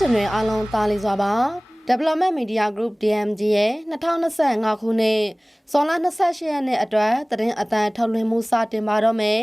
ရှင်တွေအားလုံးတာလီစွာပါ Development Media Group DMG ရဲ့2025ခုနှစ်ဇွန်လ28ရက်နေ့အတွက်သတင်းအတန်းထုတ်လွှင့်မှုစတင်ပါတော့မယ်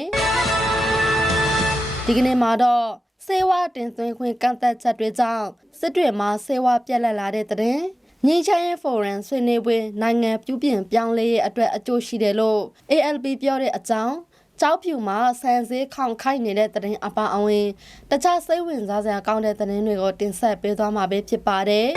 ဒီကနေ့မှာတော့စေဝါတင်သွင်းခွင့်ကန့်သက်ချက်တွေကြောင့်စစ်တွေမှာစေဝါပြက်လက်လာတဲ့သတင်းငင်းချမ်းရဲ့ဖိုရမ်ဆွေးနွေးပွဲနိုင်ငံပြုပြင်ပြောင်းလဲရေးအတွက်အကျိုးရှိတယ်လို့ ALP ပြောတဲ့အကြောင်း ကြောက်ဖြူမှာဆန်စည်းခေါင်ခိုက်နေတဲ့တရင်အပါအဝင်တခြားစိတ်ဝင်စားစရာကောင်းတဲ့တရင်တွေကိုတင်ဆက်ပေးသွားမှာပဲဖြစ်ပါတယ်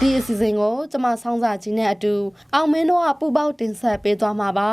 ဒီအစီအစဉ်ကိုကျမဆောင်းစာကြီးနဲ့အတူအောင်မင်းတို့ကပူပေါက်တင်ဆက်ပေးသွားမှာပါ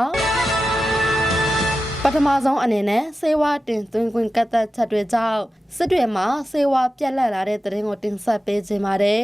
ပထမဆုံးအနေနဲ့စေဝါတင်သွင်းခွင့်ကတ်သက်ချက်တွေကြောင့်စစ်တွေမှာစေဝါပြက်လက်လာတဲ့တရင်ကိုတင်ဆက်ပေးခြင်းပါတယ်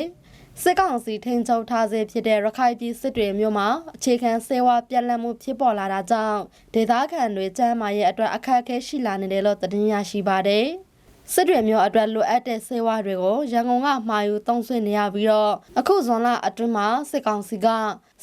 စစ်ကောင်စီထိန်းချုပ်ထားစေဖြစ်တဲ့ရခိုင်ပြည်စစ်တွေမျိုးမှာအခြေခံစေဝါပြက်လက်မှုဖြစ်ပေါ်လာတာကြောင့်ဒေသခံတွေကျန်းမာရေးအတွက်အခက်အခဲရှိလာနေတယ်လို့သတင်းရရှိပါတယ်။စစ်တွေမျိုးအတွက်လိုအပ်တဲ့စေဝါတွေကိုရန်ကုန်ကမှာယူသုံးဆွနေရပြီးတော့အခုဇွန်လအတွင်းမှာစစ်ကောင်စီက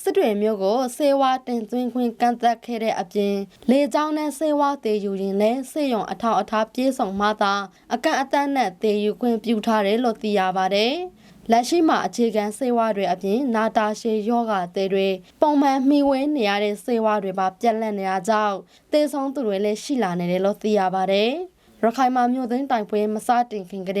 စစ်တွေမျိုးကိုစေဝါတင်သွင်းခွင့်ကန့်သက်ခဲ့တဲ့အပြင်လေကြောင်းနဲ့စေဝါတည်ယူရင်လည်းစေယုံအထောက်အထားပြေဆုံးမှသာအကန့်အသတ်နဲ့တည်ယူခွင့်ပြုထားတယ်လို့သိရပါတယ်။ လက်ရှိမှာအခြေခံစေဝါတွေအပြင်နာတာရှည်ယောဂတဲ့တွေပုံမှန်မှီဝဲနေရတဲ့စေဝါတွေပါပြက်လက်နေရကြောင်းသေဆုံးသူတွေလည်းရှိလာနေတယ်လို့သိရပါတယ်။ရခိုင်မှာမြို့သိမ်းတိုင်ပွဲမစတင်ခင်ကတ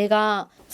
ည်းက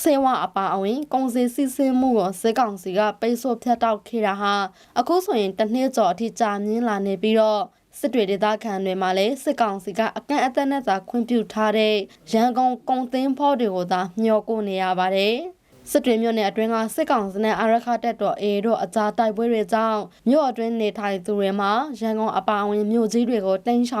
စေဝါအပါအဝင်ကုန်စည်စီးဆင်းမှုကိုစစ်ကောင်စီကပိတ်ဆို့ဖျက်တောက်ခဲ့တာဟာအခုဆိုရင်တစ်နှစ်ကျော်အထိကြာမြင့်လာနေပြီးတော့စစ်တွေဒေသခံတွေမှာလည်းစစ်ကောင်စီကအကန့်အသတ်နဲ့သာခွင့်ပြုထားတဲ့ရန်ကုန်ကုန်သင်းဖော်တွေကိုသာမျှော်ကိုနေရပါတယ်။ စစ်တွေမြို့နယ်အတွင်းကစစ်ကောင်စီနဲ့အာရခတက်တော်အေတို့အကြားတိုက်ပွဲတွေကြောင့်မြို့အတွင်းနေထိုင်သူတွေမှာရန်ကုန်အပါအဝင်မြို့ကြီးတွေကိုတင်းချော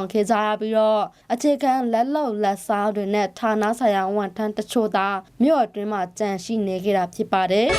င်ခဲ့ကြရပြီးတော့အခြေခံလက်လုံလက်စားတွေနဲ့ဌာနဆိုင်ရာဝန်ထမ်းတချို့သာမြို့အတွင်းမှာကြန့်ရှိနေကြတာဖြစ်ပါတယ်။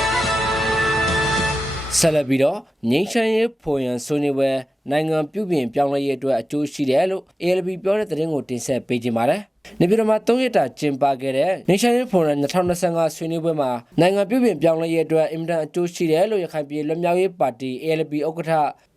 ဆက်လက်ပြီးတော့ငိမ့်ချမ်းရေးဖိုရန်ဆွေးနွေးပွဲနိုင်ငံပြုပြင်ပြောင်းလဲရေးအတွက်အကျိုးရှိတယ်လို့ ALB ပြောတဲ့သတင်းကိုတင်ဆက်ပေးခြင်းပါတယ်။ နေပြည်တော်မှာ၃ရက်တာကျင်းပခဲ့တဲ့ငိမ့်ချမ်းရေးဖိုရန်2025ဆွေးနွေးပွဲမှာနိုင်ငံပြုပြင်ပြောင်းလဲရေးအတွက်အင်မတန်အကျိုးရှိတယ်လို့ရခိုင်ပြည်လွတ်မြောက်ရေးပါတီ ALB ဥက္ကဋ္ဌ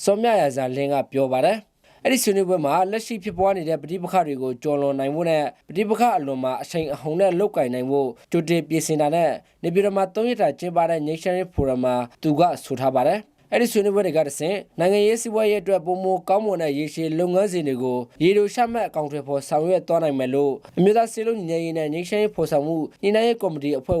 စောမြရာဇာလင်းကပြောပါတယ်။အဲ့ဒီဆွေးနွေးပွဲမှာလက်ရှိဖြစ်ပွားနေတဲ့ပဋိပက္ခတွေကိုကျော်လွန်နိုင်ဖို့နဲ့ပဋိပက္ခအလွန်မှာအချိန်အဟုန်နဲ့လုတ်ကင်နိုင်ဖို့ကြိုတင်ပြင်ဆင်တာနဲ့နေပြည်တော်မှာ၃ရက်တာကျင်းပတဲ့ Nation Forum မှာသူကဆိုထားပါတယ်။ အဲ့ဒီဆွေးနွေးပွဲတွေကတဆင့်နိုင်ငံရေးစီးပွားရေးအတွက်ပုံမကောင်းမွန်တဲ့ရေရှည်လုပ်ငန်းစဉ်တွေကိုရေတိုရှမှတ်အကောင့်တွေပေါ်ဆောင်ရွက်သွားနိုင်မယ်လို့အမျိုးသားစီလုံးညီညွတ်ရေးနဲ့ Nation ဖော်ဆောင်မှုညီနိုင်ရေးကော်မတီအဖွဲ့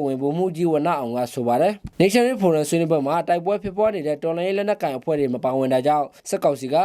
ဝင်ဗိုလ်မှူးကြီးဝနအောင်ကဆိုပါတယ်။ Nation Forum ဆွေးနွေးပွဲမှာတိုက်ပွဲဖြစ်ပွားနေတဲ့တော်လှန်ရေးလက်နက်ကိုင်အဖွဲ့တွေမပါဝင်တာကြောင့်စက်ကောင်စီက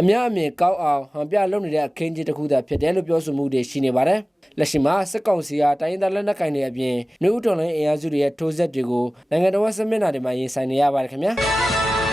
အများအမြင်ကောင်းအောင်ဟန်ပြလုပ်နေတဲ့အခင်းကြီးတစ်ခုသာဖြစ်တယ်လို့ပြောဆိုမှုတွေရှိနေပါတယ်။လက်ရှိမှာစစ်ကောင်စီကတိုင်းရင်းသားလက်နက်ကိုင်တွေအပြင်နှုတ်တော်လိုင်းအင်အားစုတွေရဲ့ထိုးဆက်တွေကိုနိုင်ငံတော်စမစ်နာတွေမှာရင်ဆိုင်နေရပါတယ်ခင်ဗျာ။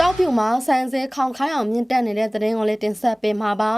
ကြောက်ဖြူမှာဆန်စဲခေါင်ခိုင်းအောင်မြင့်တက်နေတဲ့သတင်းကိုလည်းတင်ဆက်ပေးမှာပါ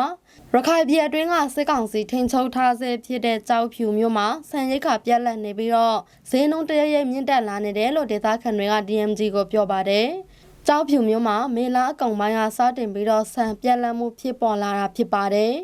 ရခိုင်ပြည်အတွင်းကစစ်ကောင်စီထိန်ချုပ်ထားဆဲဖြစ်တဲ့ကြောက်ဖြူမြို့မှာဆန်ရိတ်ခါပြက်လက်နေပြီးတော့ဈေးနှုန်းတရရဲ့မြင့်တက်လာနေတယ်လို့ဒေသခံတွေက DMG ကိုပြောပါတယ်ကြောက်ဖြူမြို့မှာမေလာအကောင်ပိုင်းကစတင်ပြီးတော့ဆန်ပြက်လက်မှုဖြစ်ပေါ်လာတာဖြစ်ပါတယ်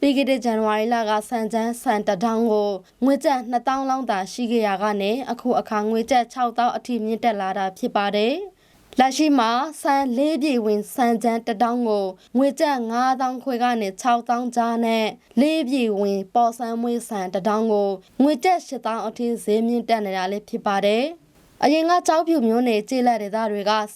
ပြီးခဲ့တဲ့ဇန်နဝါရီလကစံချမ်းစံတထောင်ကိုငွေကျပ်2000လောက်သာရှိခဲ့ရကနေအခုအခါငွေကျပ်6000အထိမြင့်တက်လာတာဖြစ်ပါတယ်။ လက်ရှိမှာစံလေးပြည်ဝင်စံချမ်းတထောင်ကိုငွေကျပ်9000ခွဲကနေ6000ကြားနဲ့လေးပြည်ဝင်ပေါ်စံမွေးစံတထောင်ကိုငွေကျပ်8000အထိဈေးမြင့်တက်နေတာလည်းဖြစ်ပါတယ်။အရင်ကကြောက်ဖြူမျိုးနယ်ကျေးလက်ဒေသတွေက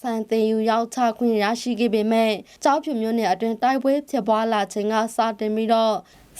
စံတင်ယူရောက်ချခွင့်ရရှိခဲ့ပေမဲ့ကြောက်ဖြူမျိုးနယ်အတွင်းတိုက်ပွဲဖြစ်ပွားလာချိန်ကစတင်ပြီးတော့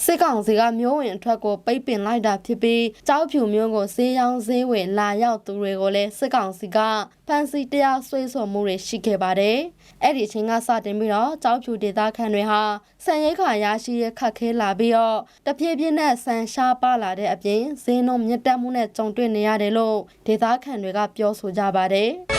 စစ်ကောင်စီကမျိုးဝင်အထွက်ကိုပိတ်ပင်လိုက်တာဖြစ်ပြီးကြောက်ဖြူမျိုးကိုဈေးရောင်းဈေးဝယ်လာရောက်သူတွေကိုလည်းစစ်ကောင်စီကဖမ်းဆီးတရားစွဲဆိုမှုတွေရှိခဲ့ပါတယ်။အဲ့ဒီအချိန်ကစတင်ပြီးတော့ကြောက်ဖြူဒေသခံတွေဟာစံရိတ်ခါရရှိရခတ်ခဲလာပြီးတော့တဖြည်းဖြည်းနဲ့ဆန်ရှားပါလာတဲ့အပြင်ဈေးနှုန်းမြင့်တက်မှုနဲ့ကြုံတွေ့နေရတယ်လို့ဒေသခံတွေကပြောဆိုကြပါတယ်။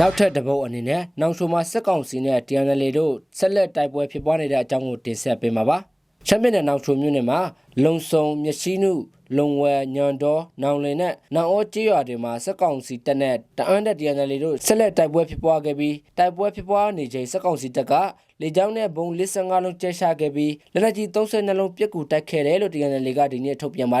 နောက်ထပ်တစ်ပုတ်အနေနဲ့နောင်ချိုမှာစစ်ကောင်စီနဲ့ TNL တို့ဆက်လက်တိုက်ပွဲဖြစ်ပွားနေတဲ့အကြောင်းကိုတင်ဆက်ပေးမှာပါ။ချမ်းပင်တဲ့နောင်ချိုမြို့နယ်မှာလုံဆုံမြရှိနုလုံဝဲညွန်တော်နောင်လင်နဲ့နောင်အောကျေးရွာတွေမှာစစ်ကောင်စီတပ်နဲ့တအန်းတဲ့ TNL တို့ဆက်လက်တိုက်ပွဲဖြစ်ပွားခဲ့ပြီးတိုက်ပွဲဖြစ်ပွားနေချိန်စစ်ကောင်စီတပ်ကလေကြောင်းနဲ့ဘုံ55လုံးကျဲချခဲ့ပြီးလက်နက်ကြီး32လုံးပြက်ကူတိုက်ခဲ့တယ်လို့ TNL ကဒီနေ့ထုတ်ပြန်ပါ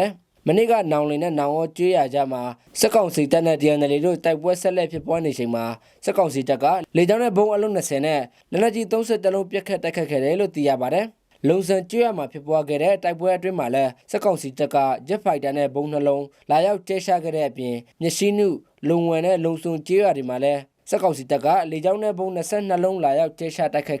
တယ်။ မနေ့ကနောင်လင်နဲ့နောင်အောကျွေးရကြမှာစက်ကောင်စီတပ်နဲ့ DNL တို့တိုက်ပွဲဆက်လက်ဖြစ်ပွားနေချိန်မှာစက်ကောင်စီတပ်ကလေကြောင်းနဲ့ဘုံအလုံး20နဲ့လက်နက်ကြီး30လုံးပြက်ခတ်တိုက်ခတ်ခဲ့တယ်လို့သိရပါတယ်လုံစံကျွရမှာဖြစ်ပွားခဲ့တဲ့တိုက်ပွဲအတွင်းမှာလည်းစက်ကောင်စီတပ်ကဂျက်ဖိုက်တာနဲ့ဘုံနှလုံးလာရောက်ကျဲရှာခဲ့တဲ့အပြင်မြရှိနုလုံဝံနဲ့လုံစုံကျွရတွေမှာလည်းစက်ကောင်စီတပ်ကလေကြောင်းနဲ့ဘုံ22လုံးလာရောက်ကျဲရှာတိုက်ခတ်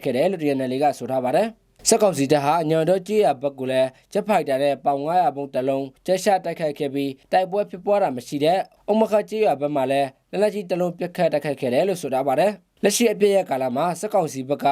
ခဲ့တယ်လို့ DNL ကဆိုထားပါတယ် စက်ကောင်စီတပ်ဟာညောင်တော့ကြေးရဘက်ကလည်းဂျက်ဖိုက်တာနဲ့ပေါင်900ဘုံတစ်လုံးကျဲရှာတိုက်ခိုက်ခဲ့ပြီးတိုက်ပွဲဖြစ်ပွားတာမရှိတဲ့အုံမခကြေးရဘက်မှာလည်းလက်လက်ကြီးတစ်လုံးပြတ်ခတ်တိုက်ခိုက်ခဲ့တယ်လို့ဆိုထားပါတယ်လက်ရှိအပြည့်ရဲ့ကာလမှာစက်ကောင်စီဘက်က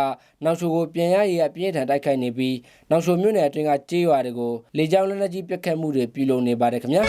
နောက်ချိုကိုပြန်ရရည်အပြည့်ထန်တိုက်ခိုက်နေပြီးနောက်ချိုမြို့နယ်အတွင်းကကြေးရွာတွေကိုလေကြောင်းလက်လက်ကြီးပြတ်ခတ်မှုတွေပြုလုပ်နေပါတယ်ခင်ဗျာ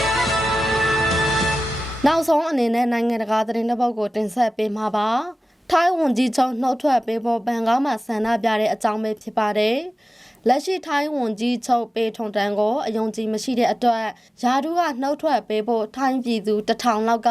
နောက်ဆုံးအနေနဲ့နိုင်ငံတကာသတင်းတစ်ပုဒ်ကိုတင်ဆက်ပေးမှာပါ ထိုင်းဝန်ကြီးချုပ်နှုတ်ထွက်ပေးဖို့ဘန်ကောက်မှာဆန္ဒပြတဲ့အကြောင်းပဲဖြစ်ပါတယ်လက်ရှိထိုင်းဝန်ကြီးချုပ်ပေထုံတန်ကိုအယုံကြည်မရှိတဲ့အတွက်ယာဒူးကနှုတ်ထွက်ပေးဖို့ထိုင်းပြည်သူတထောင်လောက်က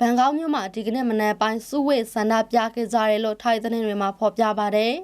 ဘန်ကောက်မြို့မှာဒီကနေ့မနက်ပိုင်းစုဝေးဆန္ဒပြခဲ့ကြတယ်လို့ထိုင်းသတင်းတွေမှာဖော်ပြပါတယ်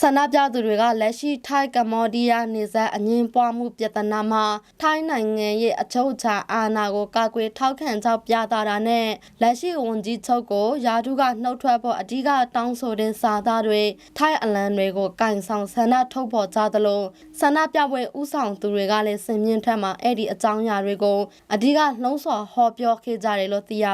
ဆန္ဒပြသူတွေကလက်ရှိထိုင်းကမ္ဘောဒီးယားနေဆက်အငင်းပွားမှုပြဿနာမှာထိုင်းနိုင်ငံရဲ့အချုပ်အခြာအာဏာကိုကာကွယ်ထောက်ခံကြောင်းပြသတာနဲ့လက်ရှိဝန်ကြီးချုပ်ကိုယာဒုကနှုတ်ထွက်ဖို့အဓိကတောင်းဆိုတဲ့စာသားတွေထိုင်းအလံတွေကိုကင်ဆောင်ဆန္ဒထုတ်ဖော်ကြသလိုဆန္ဒပြပွဲဥဆောင်သူတွေကလည်းစင်မြင့်ထက်မှာအဲ့ဒီအကြောင်းအရာတွေကိုအဓိကလှုံ့ဆော်ဟောပြောခဲ့ကြတယ်လို့သိရ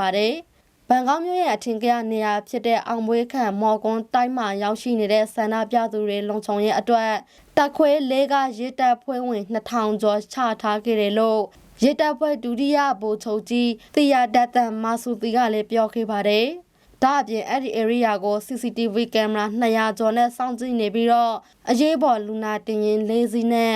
ပါတယ်။ ဘန်ကောက်မြို့ရဲ့အထင်ကရနေရာဖြစ်တဲ့အောင်မွေးခန့်မော်ကွန်းတိုင်းမှာရောက်ရှိနေတဲ့ဆန္ဒပြသူတွေလုံခြုံရေးအတွက်တက်ခွေးလေးကရစ်တပ်ဖွဲ့ဝင်2000ကျော်ချထားခဲ့တယ်လို့ရစ်တပ်ဖွဲ့ဒုတိယဗိုလ်ချုပ်ကြီးတီယာဒတ်တန်မာဆူတီကလည်းပြောခဲ့ပါတယ်။ ဒါအပြင်အဲ့ဒီ area ကို CCTV ကင်မရာ200ကျော်နဲ့စောင့်ကြည့်နေပြီးတော့အရေးပေါ်လူနာတင်ရင်လေးစီးနဲ့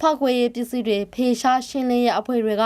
ဖောက်ခွေရေးပစ္စည်းတွေဖေရှားရှင်းလင်းရေးအဖွဲ့တွေက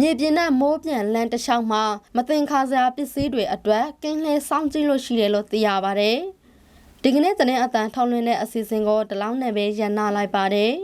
မြေပြင်နဲ့မိုးပြန်လမ်းတစ်လျှောက်မှာမတင်ခါစရာပစ္စည်းတွေအတွက်ကင်းလဲစောင့်ကြည့်လို့ရှိတယ်လို့သိရပါတယ်။ဒီကနေ့သတင်းအတန်ထောက်လွှင့်တဲ့အစီအစဉ်ကိုဒီလောက်နဲ့ပဲရန်နာလိုက်ပါတယ်။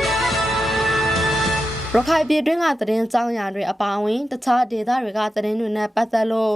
ရခိုင်ပြည်တွင်းကသတင်းကြောင်းရာတွေအပါအဝင် တခြားဒေသတွေကသတင်းတွေနဲ့ပတ်သက်လို့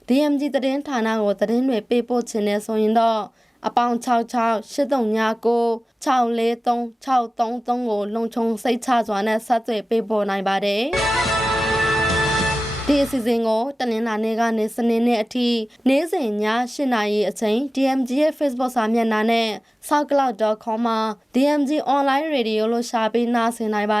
DMG သတင်းဌာနကိုသတင်းတွေပေးပို့ခြင်းနဲ့ဆိုရင်တော့အပေါင်း66 8359 643 633ကိုလုံခြုံစိတ်ချစွာနဲ့ဆက်သွယ်ပေးပို့နိုင်ပါတယ်။ဒီအစီအစဉ်ကိုတနင်္လာနေ့ကနေစနေနေ့အထိနေ့စဉ်ည8:00နာရီအချိန် DMG ရဲ့ Facebook စာမျက်နှာနဲ့ soundcloud.com မှာ DMG online radio လို့ရှာပြီးနားဆင်နိုင်ပါ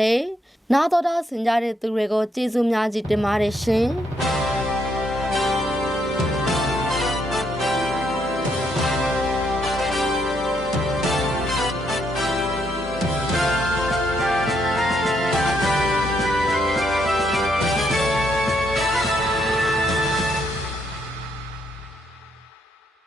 တယ်။နားတော်တာဆင်ကြတဲ့သူတွေကိုကျေးဇူးများကြီးတင်ပါတယ်ရှင်။